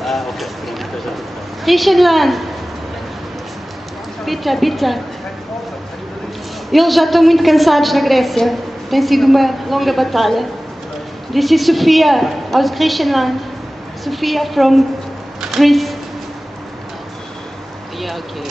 Ah, ok. Griechenland. Bitte, bitte. Eles já estão muito cansados na Grécia. Tem sido uma longa batalha. This is Sofia aus Griechenland. Sofia from Greece. Yeah, okay.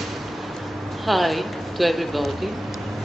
Hi to everybody,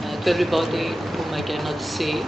uh, to everybody whom I cannot see.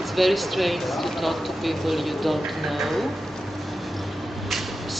It's very strange to talk to people you don't know.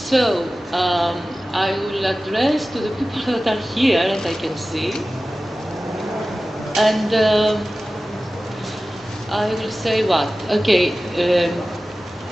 So, um, I will address to the people that are here and I can see. And um, I will say what? Okay, um,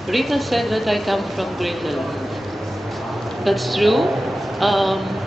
Rita said that I come from Greenland. That's true. Um,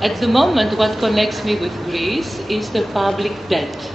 at the moment, what connects me with Greece is the public debt.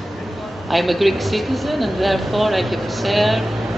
I'm a Greek citizen and therefore I have a share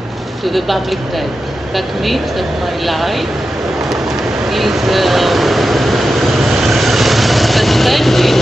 to the public debt. That means that my life is uh, suspended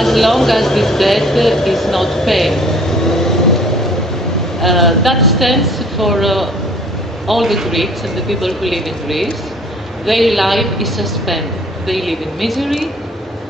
as long as this debt is not paid. Uh, that stands for uh, all the Greeks and the people who live in Greece. Their life is suspended. They live in misery.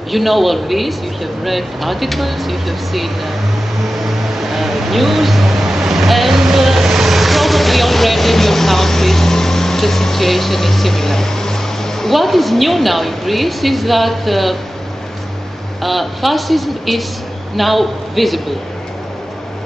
You know all this. You have read articles. You have seen uh, uh, news, and uh, probably already in your countries the situation is similar. What is new now in Greece is that uh, uh, fascism is now visible.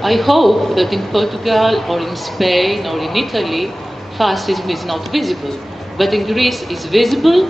I hope that in Portugal or in Spain or in Italy, fascism is not visible. But in Greece, it's visible,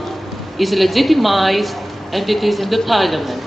is legitimized, and it is in the parliament.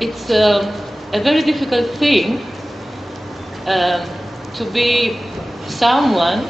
It's um, a very difficult thing um, to be someone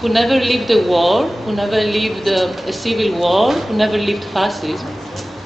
who never lived a war, who never lived a, a civil war, who never lived fascism,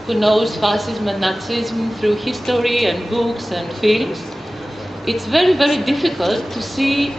who knows fascism and Nazism through history and books and films. It's very, very difficult to see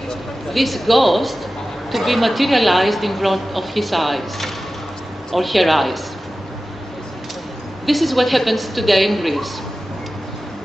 this ghost to be materialized in front of his eyes or her eyes. This is what happens today in Greece.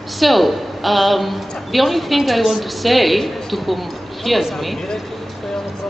So, um, the only thing I want to say to whom hears me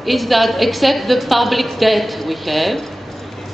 is that except the public debt we have,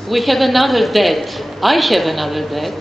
we have another debt. I have another debt,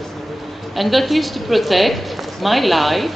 and that is to protect my life,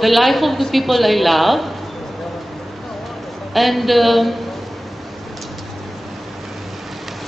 the life of the people I love, and um,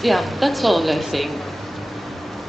yeah, that's all I think.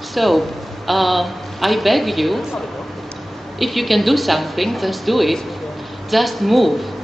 So, uh, I beg you, if you can do something, just do it. Just move.